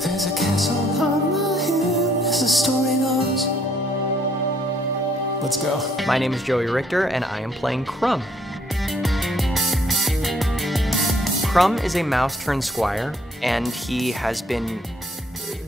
There's a castle on the hill, as the story goes. Let's go. My name is Joey Richter, and I am playing Crumb. Crumb is a mouse turned squire, and he has been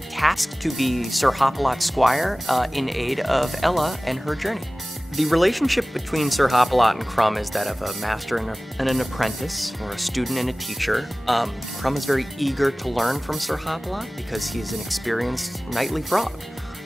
tasked to be Sir Hop-A-Lot's squire uh, in aid of Ella and her journey. The relationship between Sir Hop-A-Lot and Crumb is that of a master and, a, and an apprentice, or a student and a teacher. Um, Crumb is very eager to learn from Sir Hop-A-Lot because he is an experienced knightly frog.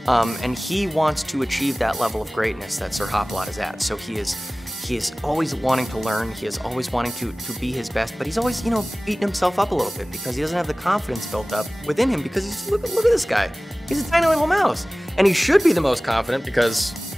Um, and he wants to achieve that level of greatness that Sir Hop-A-Lot is at. So he is he is always wanting to learn. He is always wanting to, to be his best, but he's always, you know, beating himself up a little bit because he doesn't have the confidence built up within him because he's, look, look at this guy. He's a tiny little mouse. And he should be the most confident because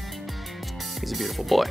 he's a beautiful boy.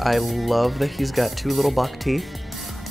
I love that he's got two little buck teeth.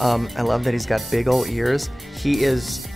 Um, I love that he's got big old ears. He is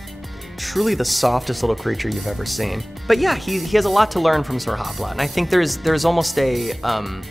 truly the softest little creature you've ever seen. But yeah, he, he has a lot to learn from Sir Hop-A-Lot, and I think there's there's almost a um,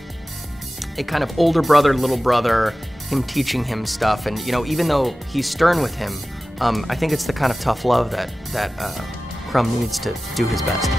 a kind of older brother, little brother, him teaching him stuff, and you know, even though he's stern with him, um, I think it's the kind of tough love that that uh, Crumb needs to do his best.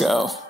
Go.